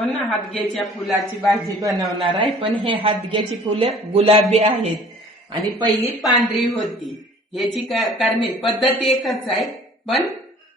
पण हादग्याच्या फुलाची भाजी बनवणार आहे. पण हे हादग्याची फुलं गुलाबी आहेत. आणि पहिली पांढरी होती. ह्याची का- करणे पद्धत एकच आहे पण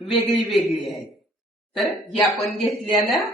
वेगळी वेगळी आहे. तर ही आपण घेतलेला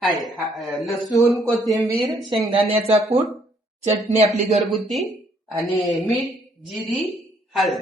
आहे हा- लसूण कोथिंबीर शेंगदाण्याचा कूट चटणी आपली घरगुती आणि मीठ जिरी हळद.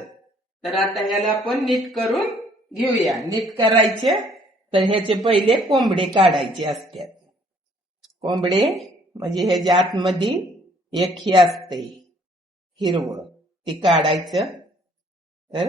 तर आता याला आपण नीट करून घेऊया. नीट करायचे तर ह्याचे पहिले कोंबडे काढायचे असतात. कोंबडे म्हणजे ह्याच्या आतमध्ये एक ही असते हिरवं ते काढायचं तर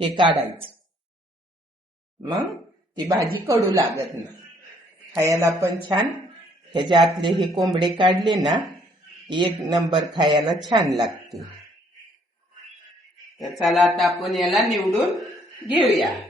हे काढायचं. मग ती भाजी कडू लागत ना. खायला पण छान. ह्याच्या आतले हे कोंबडे काढले ना एक नंबर खायला छान लागते. तर चला आता आपण याला निवडून घेऊया.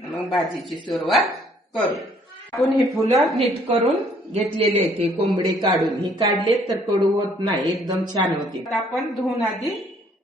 मग भाजीची सुरुवात करू. आपण हे फुलं नीट करून घेतलेले ते कोंबडे काढून. ही काढले तर कडू होत नाही एकदम छान होते आपण धुवून आधी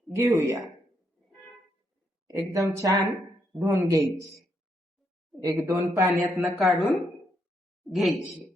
घेऊया. एकदम छान धुवून घ्यायची. एक दोन पाण्यातनं काढून घ्यायची.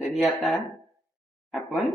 तरी आता आपण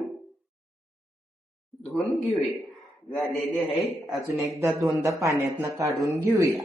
धुवून घेऊया. झालेले आहे. अजून एकदा दोनदा पाण्यातनं काढून घेऊया.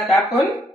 आता आपण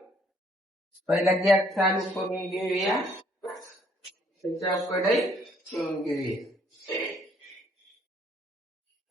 पहिला गॅस चालू करून घेऊया. त्याच्याकडे ठेवून घेऊया.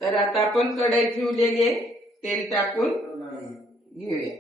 तर आता आपण कढई ठेवलेली आहे. तेल टाकून घेऊया.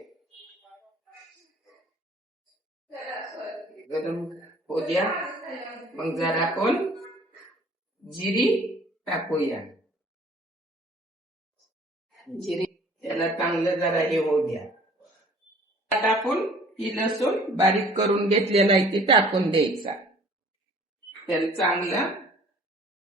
गरम होऊ द्या. मग जरा आपण जिरी टाकूया. जिरे त्याला चांगलं जरा हे होऊ द्या. आता आपण ही लसूण बारीक करून घेतलेला आहे ते टाकून द्यायचा. त्याला चांगला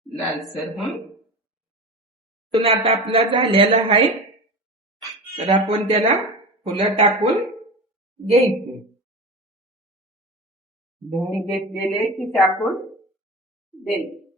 लालसर होऊन. आता आपला झालेला आहे तर आपण त्याला फुलं टाकून घ्यायची. दोन्ही घेतलेले की टाकून द्यायचे.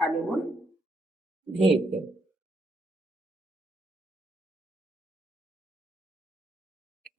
हलवून घ्यायचे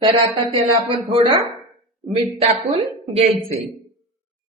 तर आता त्याला आपण थोडं मीठ टाकून घ्यायचे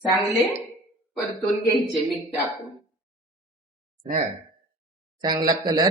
चांगले परतून घ्यायचे मीठ टाकून. हा. चांगला कलर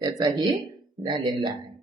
त्याचाही झालेला आहे.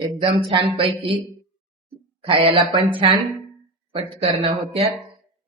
एकदम छान पैकी खायला पण छान पटकरण होत्या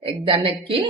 एकदा नक्की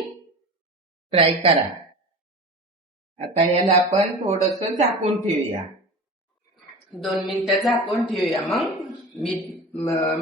ट्राय करा. आता याला आपण थोडस झाकून ठेवूया. दोन मिनिटं झाकून ठेवूया. मग मीठ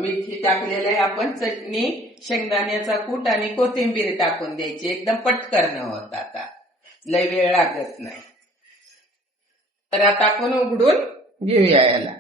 मिठी टाकलेलं आहे. आपण चटणी शेंगदाण्याचा कूट आणि कोथिंबीर टाकून द्यायची. एकदम पटकन होत आता. लय वेळ लागत नाही. तर आता आपण उघडून घेऊया याला.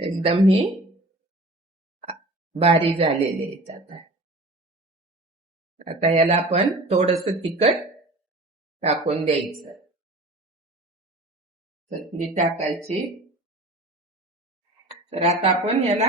एकदम ही भारी झालेले आहेत आता. आता याला आपण थोडस तिखट टाकून द्यायचं. चटणी टाकायची. तर आता आपण याला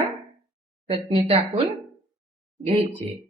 चटणी टाकून घ्यायची.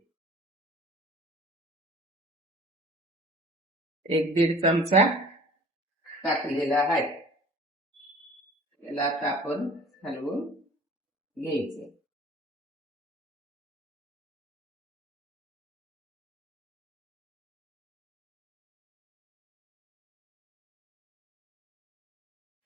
एक दीड चमचा टाकलेला आहे. याला आता आपण हलवून घ्यायचं.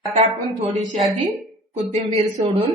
आता आपण थोडीशी आधी कोथिंबीर सोडून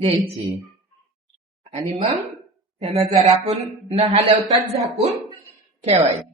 घ्यायची. आणि मग त्यांना जर आपण न हलवताच झाकून ठेवायचं.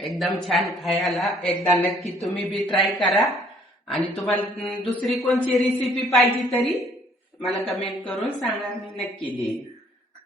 एकदम छान खायला एकदा नक्की तुम्ही बी ट्राय करा. आणि तुम्हाला दुसरी कोणची रेसिपी पाहिजे तरी मला कमेंट करून सांगा मी नक्की देईन.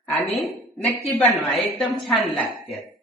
आणि नक्की बनवा एकदम छान लागते.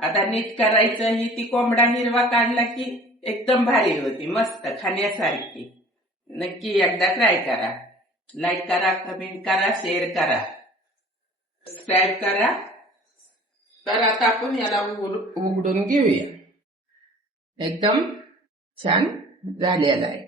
आता नीट करायचं ही ती कोंबडा हिरवा काढला की एकदम भारी होती मस्त खाण्यासारखी. नक्की एकदा ट्राय करा. लाईक करा कमेंट करा शेअर करा. सबस्क्राईब करा. तर आता आपण याला उघडून घेऊया. एकदम छान झालेला आहे.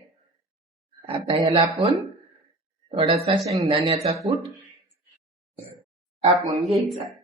आता याला आपण थोडासा शेंगदाण्याचा कूट आपण घ्यायचा.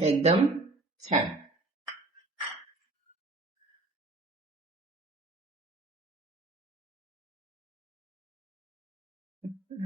एकदम छान.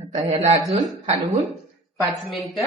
आता ह्याला अजून हलवून पाच मिनिट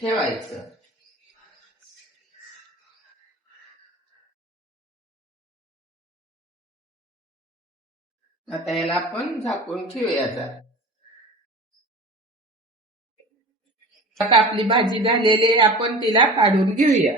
ठेवायचं. आता याला आपण झाकून ठेवूया आता आपली भाजी झालेली आहे आपण तिला काढून घेऊया.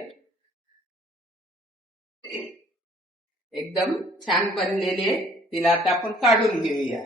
एकदम छान बनलेली आहे तिला आता आपण काढून घेऊया.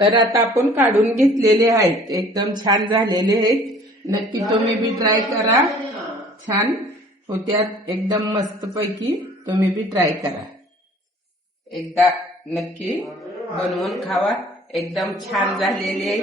तर आता आपण काढून घेतलेले आहेत एकदम छान झालेले आहेत. नक्की तुम्ही बी ट्राय करा. छान होत्यात एकदम मस्त पैकी तुम्ही बी ट्राय करा. एकदा नक्की बनवून खावा एकदम छान झालेले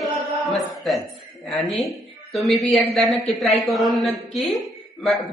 मस्तच. आणि तुम्ही बी एकदा नक्की ट्राय करून नक्की.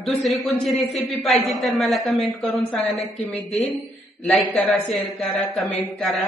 दुसरी कोणची रेसिपी पाहिजे तर मला कमेंट करून सांगा. नक्की मी देईन. लाईक करा शेअर करा कमेंट करा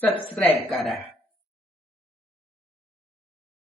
सबस्क्राईब करा.